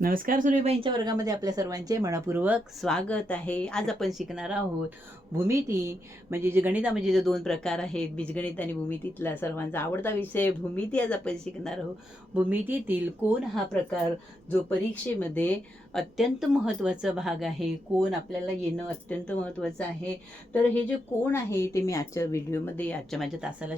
नमस्कार सुरेबाईंच्या वर्गामध्ये आपल्या सर्वांचे मनपूर्वक स्वागत आहे. आज आपण शिकणार आहोत भूमिती म्हणजे जे गणितामध्ये जे दोन प्रकार आहेत बीजगणित आणि भूमितीतला सर्वांचा आवडता विषय भूमिती आज आपण शिकणार आहोत. भूमितीतील कोण हा प्रकार जो परीक्षेमध्ये अत्यंत महत्त्वाचा भाग आहे. कोण आपल्याला येणं अत्यंत महत्त्वाचं आहे. तर हे जे कोण आहे ते मी आजच्या व्हिडिओमध्ये आजच्या माझ्या तासाला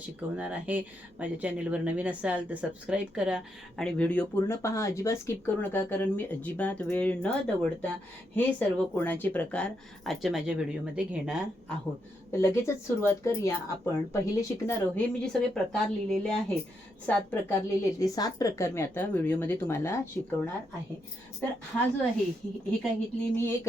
शिकवणार आहे. माझ्या चॅनेलवर नवीन असाल तर सबस्क्राईब करा आणि व्हिडिओ पूर्ण पहा. अजिबात स्किप करू नका कारण मी अजिबात वेळ न दवडता हे सर्व कोणाचे प्रकार आजच्या माझ्या व्हिडिओमध्ये घेणार आहोत. तर लगेचच सुरुवात करूया आपण. पहिले शिकणार आहोत. हे मी जे सगळे प्रकार लिहिलेले आहेत सात प्रकार लिहिले ते सात प्रकार मी आता व्हिडिओमध्ये तुम्हाला शिकवणार आहे. तर हा जो आहे ही ही काय घेतली? मी एक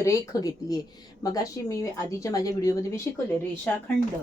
रेख घेतली आहे. मगाशी मी आधीच्या माझ्या व्हिडिओमध्ये मी शिकवले रेषाखंड.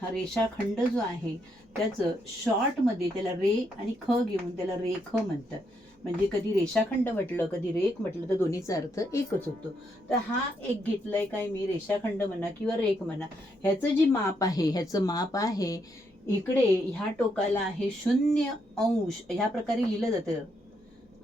हा रेषाखंड जो आहे त्याचं शॉर्टमध्ये त्याला रे आणि ख घेऊन त्याला रेख म्हणतात. म्हणजे कधी रेषाखंड म्हटलं कधी रेख म्हटलं तर दोन्हीचा अर्थ एकच होतो. तर हा एक घेतलाय काय मी? रेषाखंड म्हणा किंवा रेख म्हणा. ह्याचं जे माप आहे ह्याचं माप आहे इकडे ह्या टोकाला आहे शून्य अंश. ह्या प्रकारे लिहिलं जातं.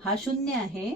हा शून्य आहे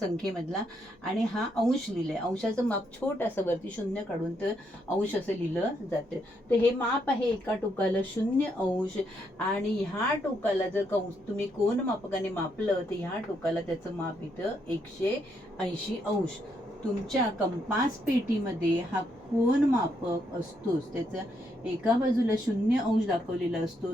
संख्येमधला. आणि हा अंश लिहिलाय. अंशाचं माप छोटंसं वरती शून्य काढून तर अंश असं लिहिलं जातं. तर हे माप आहे एका टोकाला शून्य अंश. आणि ह्या टोकाला जर कंस तुम्ही कोण मापकाने मापलं तर ह्या टोकाला त्याचं माप इथं एकशे ऐंशी अंश. तुमच्या कंपास पेटीमध्ये हा कोण मापक असतोच. त्याचा एका बाजूला शून्य अंश दाखवलेला असतो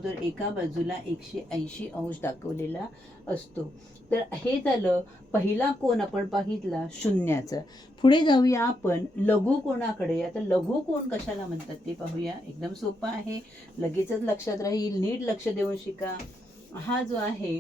तर एका बाजूला एकशे ऐंशी अंश दाखवलेला असतो. तर हे झालं पहिला कोण आपण पाहितला शून्याचा. पुढे जाऊया आपण लघु कोणाकडे आता लघु कोण कशाला म्हणतात ते पाहूया. एकदम सोपं आहे. लगेचच लक्षात राहील. नीट लक्ष देऊन शिका. हा जो आहे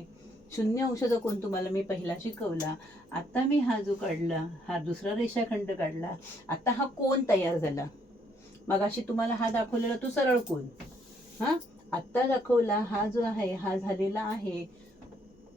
शून्य अंशाचा कोण तुम्हाला मी पहिला शिकवला. आता मी हा जो काढला हा दुसरा रेषाखंड काढला आता हा कोण तयार झाला? मग अशी तुम्हाला हा दाखवलेला तो सरळ कोण हा? आत्ता दाखवला हा जो आहे हा झालेला आहे.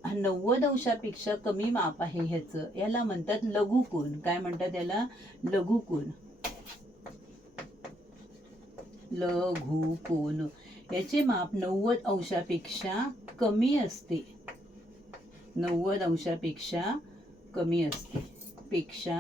हा नव्वद अंशापेक्षा कमी माप आहे ह्याचं. याला म्हणतात लघु कोण काय म्हणतात याला? लघु कोण लघु कोण याचे माप नव्वद अंशापेक्षा कमी असते. नव्वद अंशापेक्षा कमी असते. पेक्षा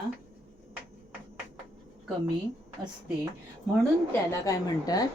कमी असते. म्हणून त्याला काय म्हणतात?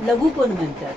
लघुकोन म्हणतात.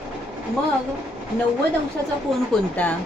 मग नव्वद अंशाचा कोण कोणता?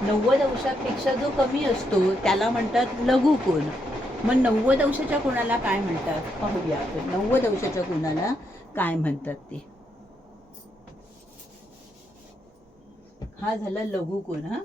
नव्वद अंशापेक्षा जो कमी असतो त्याला म्हणतात लघुकोन. मग नव्वद अंशाच्या कोणाला काय म्हणतात? पाहूया आपण. नव्वद अंशाच्या कोणाला काय म्हणतात ते? हा झाला लघुकोन हा.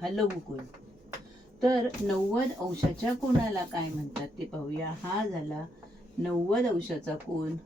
हा लघुकोन तर नव्वद अंशाच्या कोणाला काय म्हणतात ते पाहूया. हा झाला नव्वद अंशाचा कोण?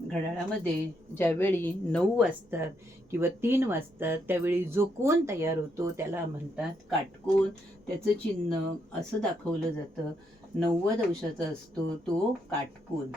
घड्याळामध्ये ज्यावेळी नऊ वाजतात किंवा तीन वाजतात त्यावेळी जो कोण तयार होतो त्याला म्हणतात काटकोन. त्याचं चिन्ह असं दाखवलं जातं. नव्वद अंशाचा असतो तो काटकोन.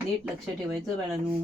नीट लक्ष ठेवायचं बाळांनो.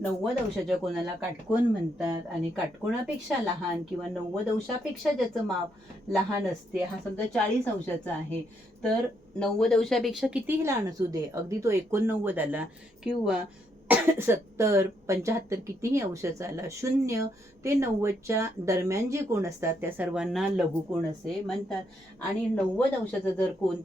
नव्वद अंशाच्या कोणाला काटकोण म्हणतात आणि काटकोणापेक्षा लहान किंवा नव्वद अंशापेक्षा ज्याचं माप लहान असते हा समजा चाळीस अंशाचा आहे तर नव्वद अंशापेक्षा कितीही लहान असू दे अगदी तो एकोणनव्वद आला किंवा सत्तर पंच्याहत्तर कितीही अंशाचा आला शून्य ते नव्वदच्या दरम्यान जे कोण असतात त्या सर्वांना लघुकोण असे म्हणतात. आणि नव्वद अंशाचा जर कोण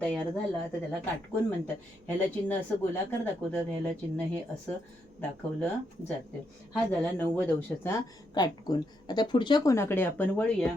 तयार झाला तर त्याला काटकोण म्हणतात. ह्याला चिन्ह असं गोलाकार दाखवतात ह्याला चिन्ह हे असं दाखवलं जातं. हा झाला नव्वद अंशाचा काटकोण आता पुढच्या कोणाकडे आपण वळूया.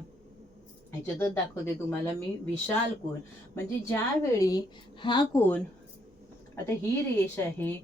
ह्याच्यातच दाखवते तुम्हाला मी विशाल कोण म्हणजे ज्यावेळी हा कोण आता ही रेष आहे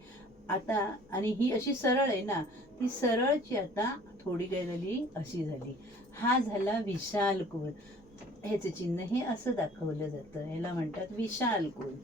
आता आणि ही अशी सरळ आहे ना ती सरळची आता थोडी काय झाली अशी झाली. हा झाला विशाल कोण ह्याचं चिन्ह हे असं दाखवलं जातं. ह्याला म्हणतात विशाल कोण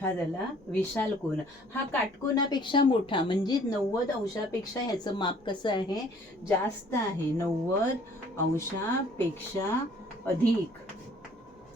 हा झाला विशाल कोण हा काटकोनापेक्षा मोठा म्हणजे नव्वद अंशापेक्षा ह्याचं माप कसं आहे? जास्त आहे. नव्वद अंशापेक्षा अधिक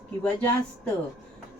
किंवा जास्त.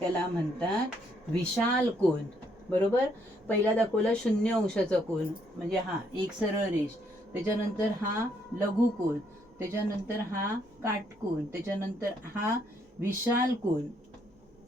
त्याला म्हणतात विशाल कोण? बरोबर? पहिला दाखवला शून्य अंशाचा कोण? म्हणजे हा एक सरळ रेष. त्याच्यानंतर हा लघु कोण? त्याच्यानंतर हा काटकोन. त्याच्यानंतर हा विशाल कोण?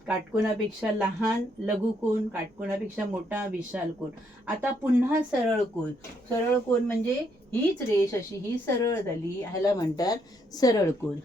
काटकोणापेक्षा लहान लघु कोण? काटकोणापेक्षा मोठा विशाल कोण? आता पुन्हा सरळ कोण? सरळ कोण म्हणजे हीच रेष अशी ही सरळ झाली ह्याला म्हणतात सरळ कोण.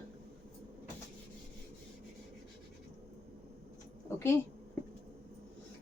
ओके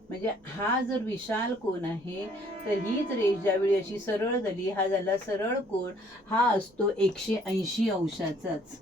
म्हणजे हा जर विशाल कोण आहे तर हीच रेष ज्यावेळी अशी सरळ झाली. हा झाला सरळ कोण? हा असतो एकशे ऐंशी अंशाचाच.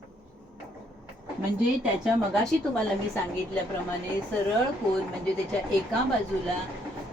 म्हणजे त्याच्या मगाशी तुम्हाला मी सांगितल्याप्रमाणे सरळ कोण? म्हणजे त्याच्या एका बाजूला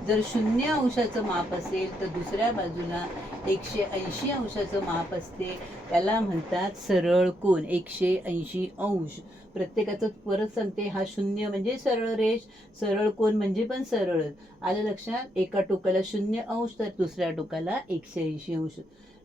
जर शून्य अंशाचं माप असेल तर दुसऱ्या बाजूला एकशे ऐंशी अंशाचं माप असते. त्याला म्हणतात सरळ कोण एकशे ऐंशी अंश. प्रत्येकाचं परत सांगते हा शून्य म्हणजे सरळ रेष सरळ कोण म्हणजे पण सरळच. आलं लक्षात? एका टोकाला शून्य अंश तर दुसऱ्या टोकाला एकशे ऐंशी अंश.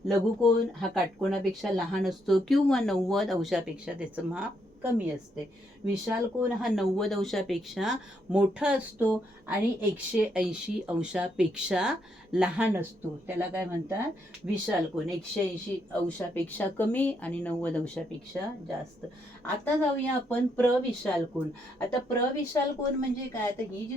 लघुकोण हा काटकोणापेक्षा लहान असतो किंवा नव्वद अंशापेक्षा त्याचं माप कमी असते. विशाल कोण? हा नव्वद अंशापेक्षा मोठा असतो आणि एकशे ऐंशी अंशापेक्षा लहान असतो. त्याला काय म्हणतात? विशाल कोन एकशे ऐंशी अंशापेक्षा कमी आणि नव्वद अंशापेक्षा जास्त. आता जाऊया आपण प्रविशाल कोन आता प्रविशाल कोन म्हणजे काय? आता ही जी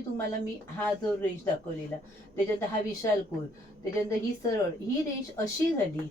तुम्हाला मी हा जो रेष दाखवलेला त्याच्यानंतर हा विशाल कोण? त्याच्यानंतर ही सरळ ही रेष अशी झाली.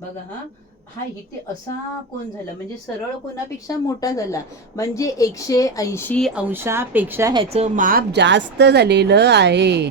बघा हा. हा इथे असा कोण झाला? म्हणजे सरळ कोणापेक्षा मोठा झाला? म्हणजे एकशे ऐंशी अंशापेक्षा ह्याचं माप जास्त झालेलं आहे.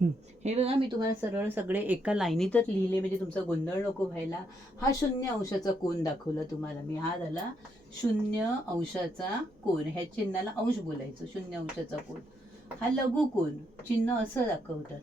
हे. बघा मी तुम्हाला सरळ सगळे एका लाईनीतच लिहिले. म्हणजे तुमचा गोंधळ नको व्हायला. हा शून्य अंशाचा कोण दाखवला तुम्हाला. मी हा झाला शून्य अंशाचा कोण ह्या चिन्हाला अंश बोलायचं शून्य अंशाचा कोण हा लघु कोण चिन्ह असं दाखवतात.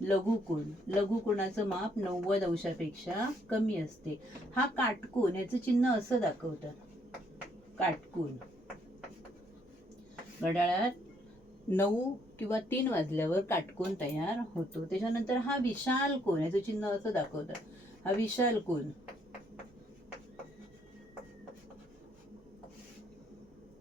लघु कोण लघु माप नव्वद अंशापेक्षा कमी असते. हा काटकोण याचं चिन्ह असं दाखवतात काटकोण घड्याळात नऊ किंवा तीन वाजल्यावर काटकोन तयार होतो. त्याच्यानंतर हा विशाल कोण याचं चिन्ह असं दाखवतात हा विशाल कोण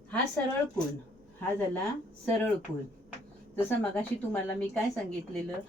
हा सरळ कोण हा झाला सरळ कोण जसं मगाशी तुम्हाला मी काय सांगितलेलं?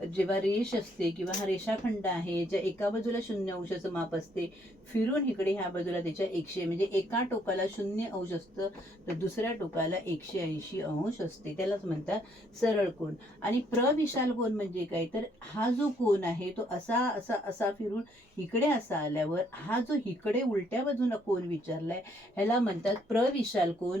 जेव्हा रेष असते किंवा हा रेषाखंड आहे ज्या एका बाजूला शून्य अंशाचं माप असते फिरून इकडे ह्या बाजूला त्याच्या एकशे म्हणजे एका टोकाला शून्य अंश असतं तर दुसऱ्या टोकाला एकशे ऐंशी अंश असते. त्यालाच म्हणतात सरळ कोण आणि प्रविशाल कोण म्हणजे काय? तर हा जो कोण आहे तो असा असा असा फिरून इकडे असा आल्यावर हा जो इकडे उलट्या बाजूला कोण विचारलाय ह्याला म्हणतात प्रविशाल कोण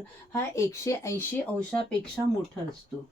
हा एकशे ऐंशी अंशापेक्षा मोठा असतो.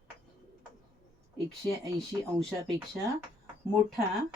एकशे ऐंशी अंशापेक्षा मोठा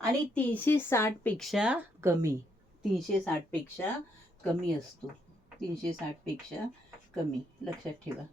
आणि तीनशे साठपेक्षा कमी. तीनशे साठपेक्षा कमी असतो. तीनशे साठपेक्षा कमी. लक्षात ठेवा.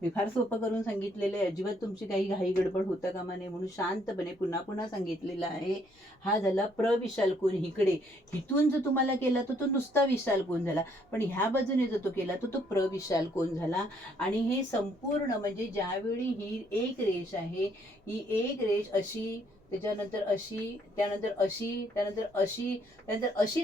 मी फार सोपं करून सांगितलेलं आहे. अजिबात तुमची काही घाई गडबड होता कामा नये म्हणून शांतपणे पुन्हा पुन्हा सांगितलेलं आहे. हा झाला प्रविशाल कोण इकडे. इथून जर तुम्हाला केला तर तो नुसता विशाल कोण झाला? पण ह्या बाजूने जर तो केला तर तो प्रविशाल कोण झाला? आणि हे संपूर्ण म्हणजे ज्यावेळी ही एक रेष आहे ही एक रेष अशी त्याच्यानंतर अशी त्यानंतर अशी त्यानंतर अशी त्यानंतर अशी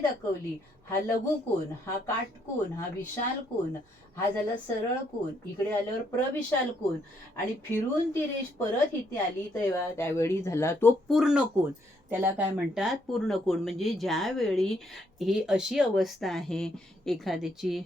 दाखवली. हा लघु कोण? हा काटकोन हा विशाल कोण? हा झाला सरळ कोण? इकडे आल्यावर प्रविशाल कोण? आणि फिरून ती रेष परत इथे आली तेव्हा त्यावेळी झाला तो पूर्ण कोण? त्याला काय म्हणतात? पूर्ण कोण? म्हणजे ज्यावेळी ही अशी अवस्था आहे एखाद्याची.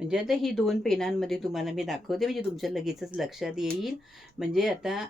म्हणजे आता ही दोन पेनांमध्ये तुम्हाला मी दाखवते म्हणजे तुमच्या लगेचच लक्षात येईल. म्हणजे आता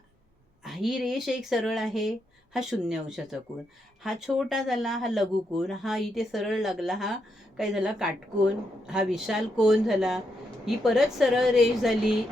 ही रेष एक सरळ आहे. हा शून्य अंशाचा कोण हा छोटा झाला हा लघु कोण हा इथे सरळ लागला हा काय झाला काटकोन. हा विशाल कोण झाला. ही परत सरळ रेष झाली.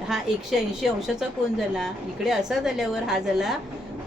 हा एकशे ऐंशी अंशाचा कोण झाला. इकडे असा झाल्यावर हा झाला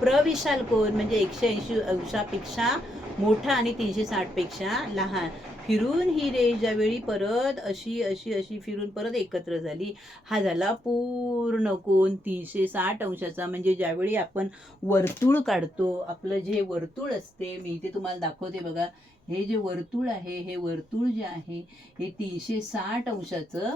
प्रविशाल कोण म्हणजे एकशे ऐंशी अंशापेक्षा मोठा आणि तीनशे साठपेक्षा लहान. फिरून ही रेष ज्यावेळी परत अशी अशी अशी फिरून परत एकत्र झाली. हा झाला पूर्ण कोण तीनशे साठ अंशाचा. म्हणजे ज्यावेळी आपण वर्तुळ काढतो आपलं जे वर्तुळ असते मी इथे तुम्हाला दाखवते बघा. हे जे वर्तुळ आहे हे वर्तुळ जे आहे हे तीनशे साठ अंशाचं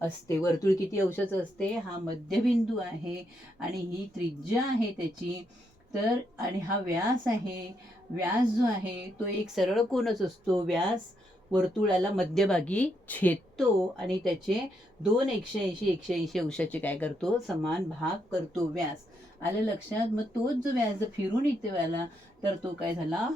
असते. वर्तुळ किती अंशाचं असते? हा मध्यबिंदू आहे आणि ही त्रिज्या आहे त्याची. तर आणि हा व्यास आहे. व्यास जो आहे तो एक सरळ कोणच असतो. व्यास वर्तुळाला मध्यभागी छेदतो आणि त्याचे दोन एकशे ऐंशी एकशे ऐंशी अंशाचे काय करतो? समान भाग करतो व्यास. आलं लक्षात? मग तोच जो व्यास जर फिरून येते आला तर तो काय झाला?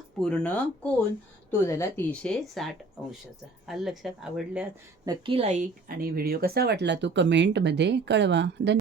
पूर्ण कोण तो झाला तीनशे साठ अंशाचा. आलं लक्षात? आवडल्यास नक्की लाईक आणि व्हिडिओ कसा वाटला तो? कमेंटमध्ये कळवा. धन्यवाद